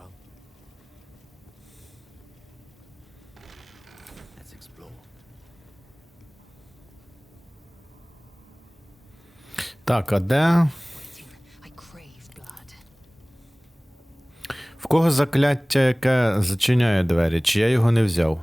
Well, let's explore. Так, а де? В кого закляття, яке зачиняє двері? Чи я його не взяв?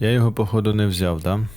Я його, походу, не взяв, да?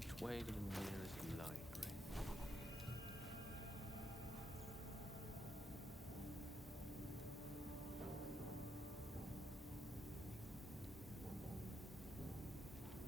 Which way to the nearest library?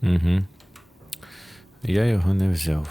Угу. Я його не взяв.